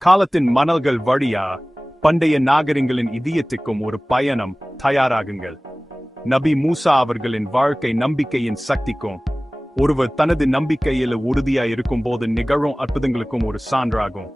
காலத்தின் மணல்கள் வழியா பண்டைய நாகரிகங்களின் இதயத்துக்கும் ஒரு பயணம் தயாராகுங்கள். நபி மூசா அவர்களின் வாழ்க்கை நம்பிக்கையின் சக்திக்கும் ஒருவர் தனது நம்பிக்கையில உறுதியா இருக்கும் போது நிகழும் அற்புதங்களுக்கும் ஒரு சான்றாகும்.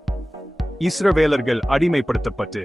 இஸ்ரவேலர்கள் அடிமைப்படுத்தப்பட்டு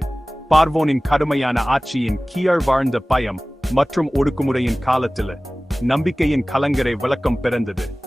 பார்வோனின் கடுமையான ஆட்சியின் கீழ் வாழ்ந்த பயம் மற்றும் ஒடுக்குமுறையின் காலத்தில் நம்பிக்கையின் கலங்கரை விளக்கம் பிறந்தது.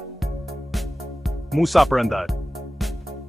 மூசா பிறந்தார்.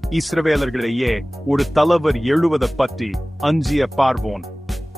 இஸ்ரவேலர்களிடையே ஒரு தலைவர் எழுவதை பற்றி அஞ்சிய பார்வோன்.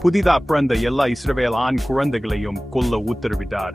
புதிதா பிறந்த எல்லா இஸ்ரவேல் ஆண் குழந்தைகளையும் கொல்ல உத்தரவிட்டார்.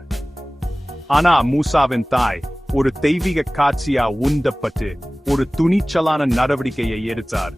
ஆனா மூசாவின் தாய் ஒரு தெய்வீக காட்சியா உந்தப்பட்டு ஒரு துணிச்சலான நடவடிக்கையை எடுத்தார்.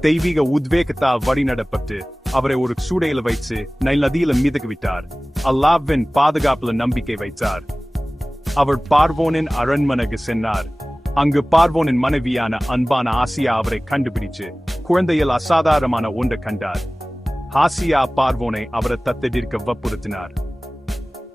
தெய்வீக உத்வேகத்தா வழிநடப்பட்டு அவரை ஒரு சூடையில வைத்து நைல் நதியில மிதக்கு விட்டார் அல்லாவின் பாதுகாப்புல நம்பிக்கை வைத்தார். அவர் பார்வோனின் அரண்மனைக்கு சென்றார். அங்கு பார்வோனின் மனைவியான அன்பான ஆசியா அவரை கண்டுபிடிச்சு குழந்தையில் அசாதாரணமான ஒன்றை கண்டார். ஆசியா பார்வோனை அவரை தத்தெதிர்க்க வற்புறுத்தினார்.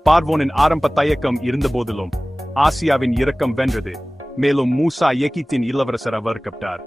பார்வோனின் ஆரம்ப தயக்கம் இருந்த போதிலும் ஆசியாவின் இரக்கம் வென்றது. மேலும் மூசா எகித்தின் இளவரசர் வறுக்கப்பட்டார்.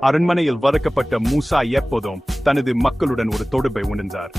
அரண்மனையில் வறுக்கப்பட்ட மூசா எப்போதும் தனது மக்களுடன் ஒரு தொடர்பை உணர்ந்தார்.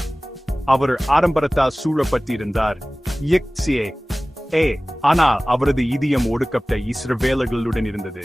அவர் ஆடம்பரத்தால் சூழப்பட்டிருந்தார். எக்ஸியே ஏ ஆனால் அவரது இதயம் ஒடுக்கப்பட்ட இஸ்ரவேலர்களுடன் இருந்தது.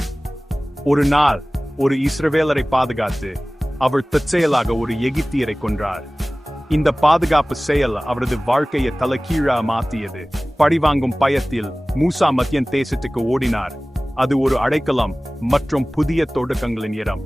ஒரு நாள் ஒரு இஸ்ரவேலரை பாதுகாத்து அவர் தற்செயலாக ஒரு எகிப்தியரை கொன்றார் இந்த பாதுகாப்பு செயல் அவரது வாழ்க்கையை தலைகீழா மாத்தியது. பழிவாங்கும் பயத்தில் மூசா மத்தியன் தேசத்துக்கு ஓடினார். அது ஒரு அடைக்கலம் மற்றும் புதிய தொடக்கங்களின் இடம்.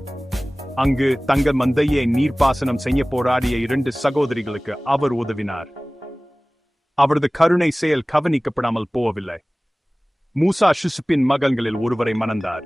அங்கு தங்கள் மந்தையை நீர்ப்பாசனம் செய்ய போராடிய இரண்டு சகோதரிகளுக்கு அவர் உதவினார். அவரது கருணை செயல் கவனிக்கப்படாமல் போகவில்லை மூசா ஷுசுப்பின் மகன்களில் ஒருவரை மணந்தார்.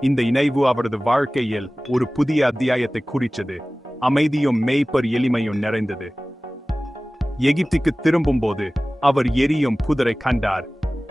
இந்த இணைவு அவரது வாழ்க்கையில் ஒரு புதிய அத்தியாயத்தை குறித்தது. அமைதியும் மெய்ப்பர் எளிமையும் நிறைந்தது. எகிப்துக்கு திரும்பும்போது அவர் எரியும் புதரை கண்டார்.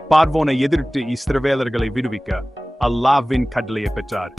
பார்வோனை எதிர்த்து இஸ்ரவேலர்களை விடுவிக்க அல்லாவின் கட்டளையை பெற்றார்.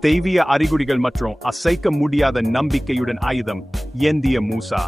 தெய்வீய அறிகுறிகள் மற்றும் அசைக்க முடியாத நம்பிக்கையுடன் ஆயுதம் ஏந்திய மூசா.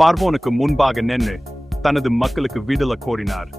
பார்வோனுக்கு முன்பாக நின்று தனது மக்களுக்கு விடுதலை கோரினார்.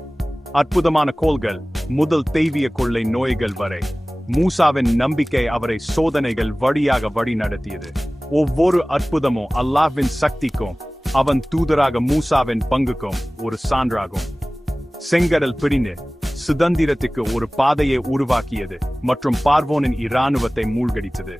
அற்புதமான கோள்கள் முதல் தெய்விய கொள்ளை நோய்கள் வரை மூசாவின் நம்பிக்கை அவரை சோதனைகள் வழியாக வழி நடத்தியது. ஒவ்வொரு அற்புதமும் அல்லாவின் சக்திக்கும் அவன் தூதராக மூசாவின் பங்குக்கும் ஒரு சான்றாகும். செங்கடல் பிரிந்து சுதந்திரத்துக்கு ஒரு பாதையை உருவாக்கியது மற்றும் பார்வோனின் இராணுவத்தை மூழ்கடித்தது.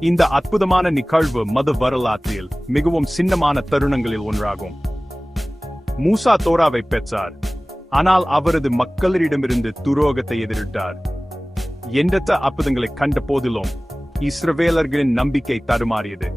இந்த அற்புதமான நிகழ்வு மத வரலாற்றில் மிகவும் சின்னமான தருணங்களில் ஒன்றாகும். மூசா தோராவை பெற்றார். ஆனால் அவரது மக்களிடமிருந்து துரோகத்தை எதிரிட்டார் எண்ணற்ற அற்புதங்களை கண்ட போதிலும் இஸ்ரவேலர்களின் நம்பிக்கை தடுமாறியது.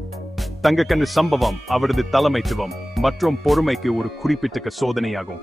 தங்கக்கண்ணு சம்பவம் அவரது தலைமைத்துவம் மற்றும் பொறுமைக்கு ஒரு குறிப்பிட்ட சோதனையாகும்.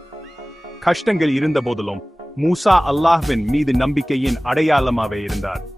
கஷ்டங்கள் இருந்த போதிலும் மூசா அல்லாஹ்வின் மீது நம்பிக்கையின் அடையாளமாக இருந்தார்.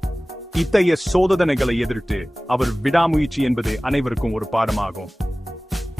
இத்தகைய சோதனைகளை எதிர்த்து அவர் விடாமுயற்சி என்பது அனைவருக்கும் ஒரு பாடமாகும்.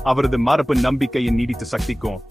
அவரது மரபு நம்பிக்கையின் நீடித்த சக்திக்கும்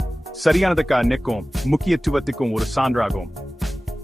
சரியானதுக்கா நெக்கும் முக்கியத்துவத்துக்கும் ஒரு சான்றாகும்.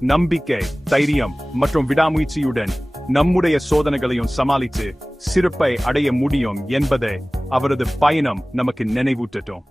நம்பிக்கை தைரியம் மற்றும் விடாமுயற்சியுடன் நம்முடைய சோதனைகளையும் சமாளித்து சிறப்பை அடைய முடியும் என்பதை அவரது பயணம் நமக்கு நினைவூட்டட்டும்.